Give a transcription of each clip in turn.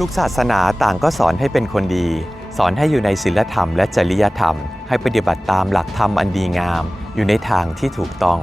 ทุกศาสนาต่างก็สอนให้เป็นคนดี สอนให้อยู่ในศีลธรรมและจริยธรรม ให้ปฏิบัติตามหลักธรรมอันดีงาม อยู่ในทางที่ถูกต้อง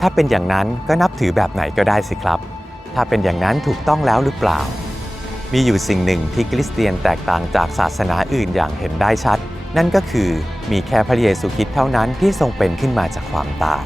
ถ้าเป็นอย่างนั้นก็นับถือแบบไหนก็ได้สิครับ ถ้าเป็นอย่างนั้นถูกต้องแล้วหรือเปล่า มีอยู่สิ่งหนึ่งที่คริสเตียนแตกต่างจากศาสนาอื่นอย่างเห็นได้ชัด นั่นก็คือมีแค่พระเยซูคริสต์เท่านั้นที่ทรงเป็นขึ้นมาจากความตาย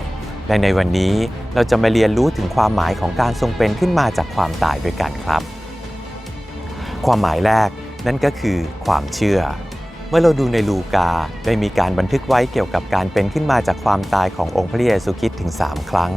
และในวันนี้เราจะมาเรียนรู้ถึงความหมายของการทรงเป็นขึ้นมาจากความตายด้วยกันครับ ความหมายแรกนั่นก็คือความเชื่อ เมื่อเราดูในลูกาได้มีการบันทึกไว้เกี่ยวกับการเป็นขึ้นมาจากความตายขององค์พระเยซูคริสต์ถึง 3 ครั้ง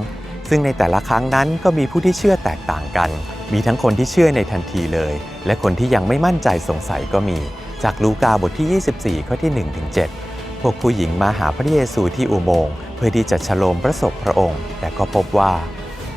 ซึ่งในแต่ละครั้งนั้นก็มีผู้ที่เชื่อแตกต่างกัน มีทั้งคนที่เชื่อในทันทีเลย และคนที่ยังไม่มั่นใจสงสัยก็มี จากลูกาบทที่ 24 ข้อที่1ถึง7พวกผู้หญิงมาหาพระเยซูที่อุโมงค์เพื่อที่จะฉลมพระศพพระองค์ แต่ก็พบว่า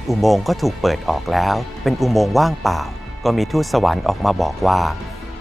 อุโมงค์ก็ถูกเปิดออกแล้ว เป็นอุโมงค์ว่างเปล่า ก็มีทูตสวรรค์ออกมาบอกว่า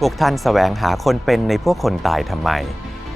พวกท่านแสวงหาคนเป็นในพวกคนตายทำไม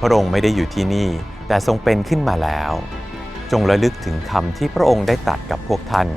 พระองค์ไม่ได้อยู่ที่นี่ แต่ทรงเป็นขึ้นมาแล้ว จงระลึกถึงคำที่พระองค์ได้ตรัสกับพวกท่าน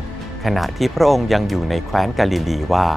ขณะที่พระองค์ยังอยู่ในแคว้นกาลิลีว่า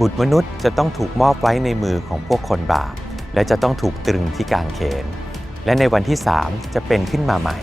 บุตรมนุษย์จะต้องถูกมอบไว้ในมือของพวกคนบาป และจะต้องถูกตรึงที่กางเขน และในวันที่สามจะเป็นขึ้นมาใหม่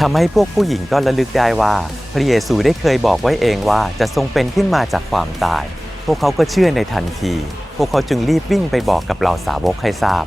ทำให้พวกผู้หญิงก็ระลึกได้ว่า พระเยซูได้เคยบอกไว้เองว่าจะทรงเป็นขึ้นมาจากความตาย พวกเขาก็เชื่อในทันที พวกเขาจึงรีบวิ่งไปบอกกับเหล่าสาวกให้ทราบ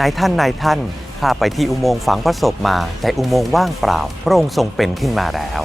นายท่านนายท่านข้าไปที่อุโมงค์ฝังพระศพมา แต่อุโมงค์ว่างเปล่า พระองค์ทรงเป็นขึ้นมาแล้ว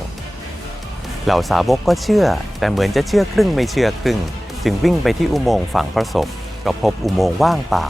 เหล่าสาวกก็เชื่อ แต่เหมือนจะเชื่อครึ่งไม่เชื่อครึ่ง จึงวิ่งไปที่อุโมงค์ฝังพระศพ ก็พบอุโมงค์ว่างเปล่า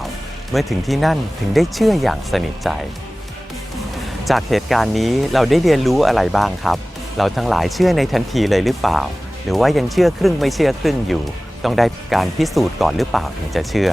เมื่อถึงที่นั่นถึงได้เชื่ออย่างสนิทใจ จากเหตุการณ์นี้เราได้เรียนรู้อะไรบ้างครับ เราทั้งหลายเชื่อในทันทีเลยหรือเปล่า หรือว่ายังเชื่อครึ่งไม่เชื่อครึ่งอยู่ ต้องได้การพิสูจน์ก่อนหรือเปล่าถึงจะเชื่อ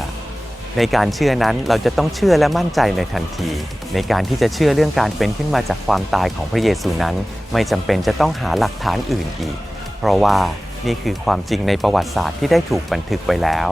ในการเชื่อนั้นเราจะต้องเชื่อและมั่นใจในทันที ในการที่จะเชื่อเรื่องการเป็นขึ้นมาจากความตายของพระเยซูนั้น ไม่จำเป็นจะต้องหาหลักฐานอื่นอีก เพราะว่านี่คือความจริงในประวัติศาสตร์ที่ได้ถูกบันทึกไว้แล้ว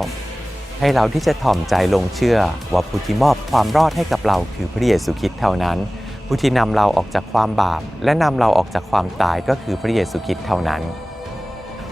ให้เราที่จะถ่อมใจลงเชื่อว่าผู้ที่มอบความรอดให้กับเราคือพระเยซูคริสต์เท่านั้น ผู้ที่นำเราออกจากความบาป และนำเราออกจากความตายก็คือพระเยซูคริสต์เท่านั้น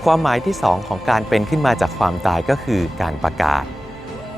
ความหมายที่สองของการเป็นขึ้นมาจากความตายก็คือการประกาศ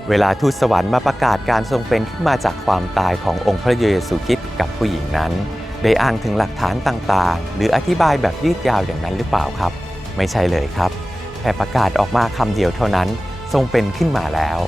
เวลาทูตสวรรค์มาประกาศการทรงเป็นขึ้นมาจากความตายขององค์พระเยซูคริสต์กับผู้หญิงนั้น ได้อ้างถึงหลักฐานต่างๆ หรืออธิบายแบบยืดยาวอย่างนั้นหรือเปล่าครับ ไม่ใช่เลยครับแค่ประกาศออกมาคำเดียวเท่านั้นทรงเป็นขึ้นมาแล้ว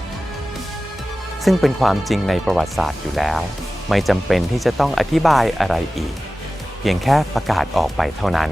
ซึ่งเป็นความจริงในประวัติศาสตร์อยู่แล้ว ไม่จำเป็นที่จะต้องอธิบายอะไรอีก เพียงแค่ประกาศออกไปเท่านั้น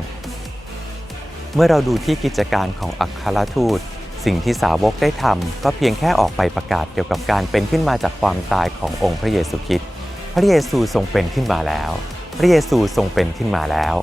เมื่อเราดูที่กิจการของอัครทูต สิ่งที่สาวกได้ทำก็เพียงแค่ออกไปประกาศเกี่ยวกับการเป็นขึ้นมาจากความตายขององค์พระเยซูคริสต์พระเยซูทรงเป็นขึ้นมาแล้ว พระเยซูทรงเป็นขึ้นมาแล้ว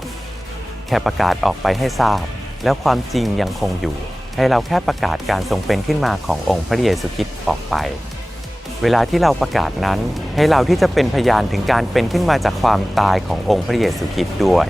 แค่ประกาศออกไปให้ทราบ แล้วความจริงยังคงอยู่ ให้เราแค่ประกาศการทรงเป็นขึ้นมาขององค์พระเยซูคริสต์ออกไป เวลาที่เราประกาศนั้น ให้เราที่จะเป็นพยานถึงการเป็นขึ้นมาจากความตายขององค์พระเยซูคริสต์ด้วย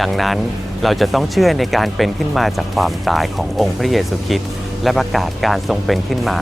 ดังนั้น เราจะต้องเชื่อในการเป็นขึ้นมาจากความตายขององค์พระเยซูคริสต์และประกาศการทรงเป็นขึ้นมา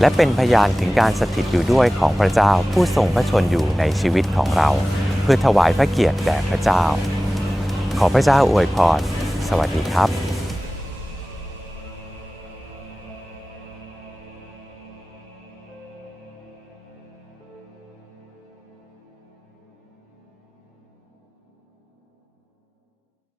และเป็นพยานถึงการสถิตอยู่ด้วยของพระเจ้าผู้ทรงพระชนอยู่ในชีวิตของเรา เพื่อถวายพระเกียรติแด่พระเจ้า ขอพระเจ้าอวยพร สวัสดีครับ